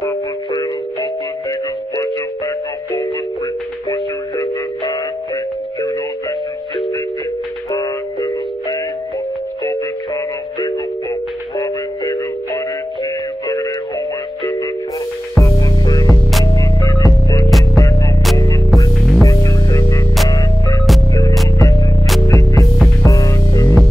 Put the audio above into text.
perpetrator.